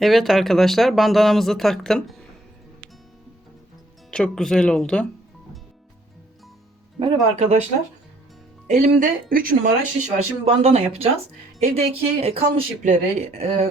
Evet arkadaşlar bandanamızı taktım. Çok güzel oldu. Merhaba arkadaşlar. Elimde 3 numara şiş var. Şimdi bandana yapacağız. Evdeki kalmış ipleri e,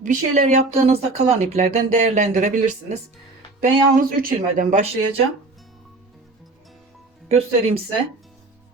bir şeyler yaptığınızda kalan iplerden değerlendirebilirsiniz. Ben yalnız 3 ilmeden başlayacağım. Göstereyim size.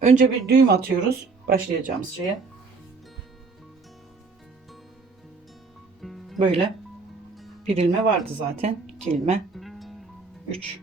Önce bir düğüm atıyoruz başlayacağımız şeye. Böyle. Bir ilme vardı zaten. 2 ilme. 3.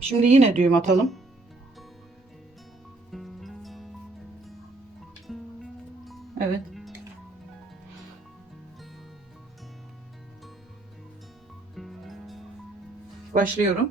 Şimdi yine düğüm atalım. Evet. Başlıyorum.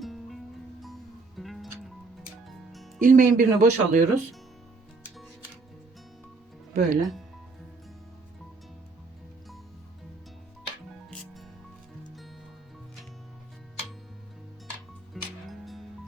İlmeğin birini boş alıyoruz. Böyle.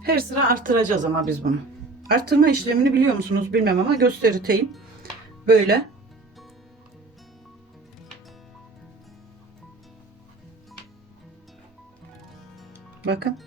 Her sıra artıracağız ama biz bunu. Artırma işlemini biliyor musunuz bilmem ama göstereyim. Böyle. Bakın.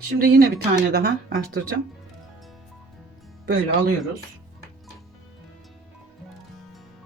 Şimdi yine bir tane daha arttıracağım. Böyle alıyoruz.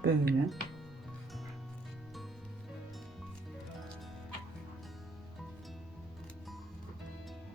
Böyle.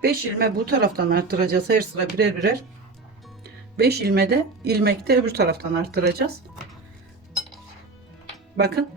Beş ilme bu taraftan arttıracağız. Her sıra birer birer. 5 ilmede ilmekte öbür taraftan arttıracağız. Bakın.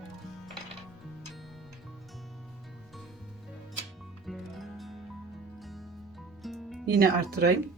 Yine arttırayım.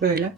Böyle.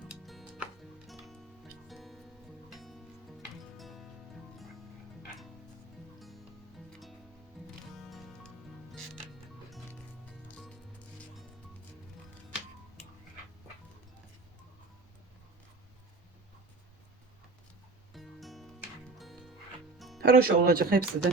Haroşa olacak hepsi de.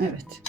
Evet.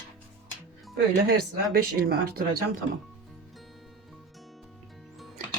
Böyle her sıra 5 ilme arttıracağım. Tamam.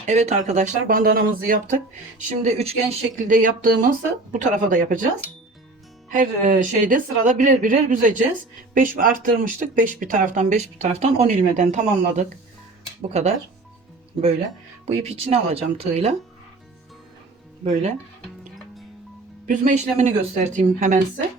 Evet arkadaşlar bandanamızı yaptık. Şimdi üçgen şekilde yaptığımızı bu tarafa da yapacağız. Her e, şeyde sırada birer birer büzeceğiz. 5 arttırmıştık. 5 bir taraftan 5 bir taraftan 10 ilmeden tamamladık. Bu kadar. Böyle. Bu ip içine alacağım tığla. Böyle. Büzme işlemini göstereyim hemen size.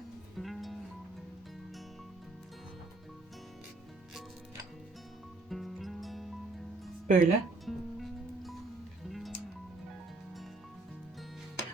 Böyle.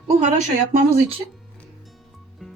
Bu haraşo yapmamız için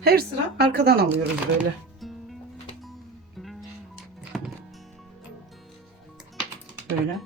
her sıra arkadan alıyoruz böyle. Böyle.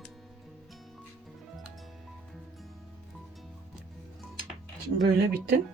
Şimdi böyle bitti.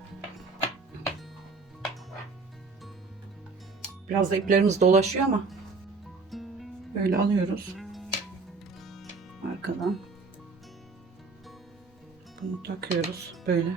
Biraz da iplerimiz dolaşıyor ama böyle alıyoruz. Arkadan. Bunu takıyoruz böyle.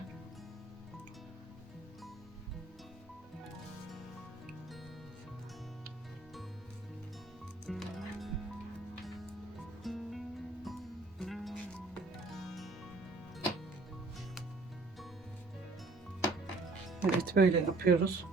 Evet böyle yapıyoruz.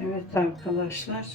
Evet arkadaşlar.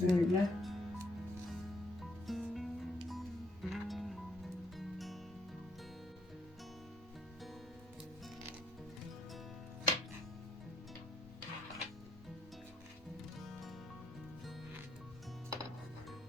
Böyle.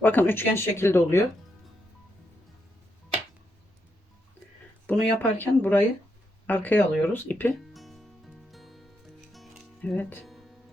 Bakın üçgen şekilde oluyor. Bunu yaparken burayı arkaya alıyoruz ipi. Evet.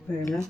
Böyle.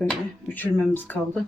Böyle üçülmemiz kaldı.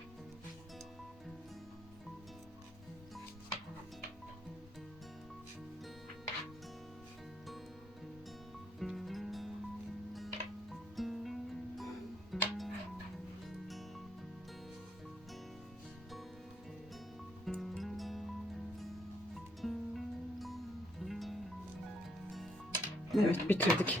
Evet bitirdik.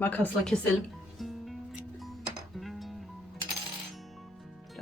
Makasla keselim.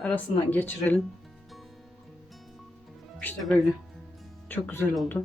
Arasından geçirelim. İşte böyle. Çok güzel oldu.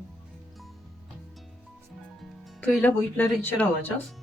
Tığla bu ipleri içeri alacağız.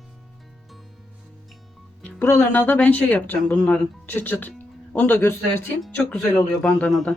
Buralarına da ben şey yapacağım bunların. Çıt çıt. Onu da göstereyim. Çok güzel oluyor bandanada.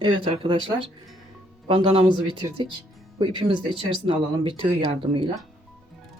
Evet arkadaşlar. Bandanamızı bitirdik. Bu ipimizi de içerisine alalım bir tığ yardımıyla.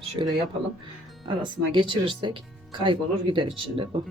Şöyle yapalım. Arasına geçirirsek kaybolur gider içinde bu.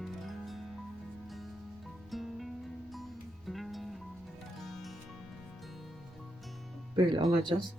Böyle alacağız.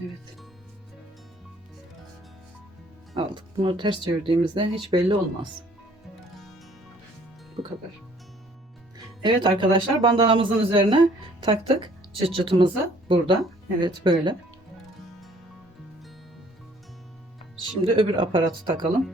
Evet. Aldık. Bunu ters çevirdiğimizde hiç belli olmaz. Bu kadar. Evet arkadaşlar bandanamızın üzerine taktık çıt çıtımızı burada. Evet böyle. Şimdi öbür aparatı takalım.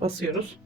Basıyoruz.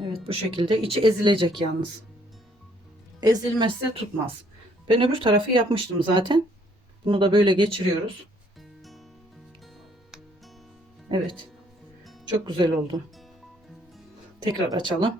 Evet bu şekilde içi ezilecek yalnız. Ezilmezse tutmaz. Ben öbür tarafı yapmıştım zaten. Bunu da böyle geçiriyoruz. Evet. Çok güzel oldu. Tekrar açalım.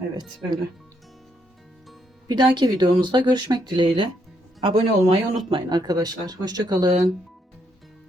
Evet böyle. Bir dahaki videomuzda görüşmek dileğiyle. Abone olmayı unutmayın arkadaşlar. Hoşçakalın.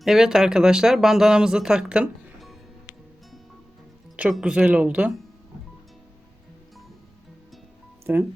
Evet arkadaşlar bandanamızı taktım. Çok güzel oldu. Dön.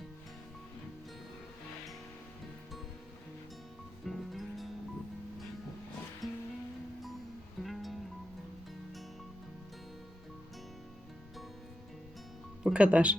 Bu kadar.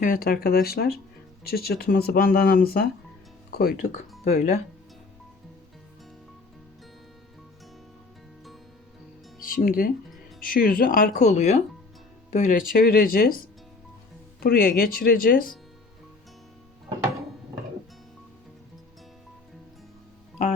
Evet arkadaşlar. Çıt çıtımızı bandanamıza koyduk. Böyle. Şimdi şu yüzü arka oluyor. Böyle çevireceğiz. Buraya geçireceğiz.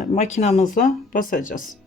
Makinamızla basacağız.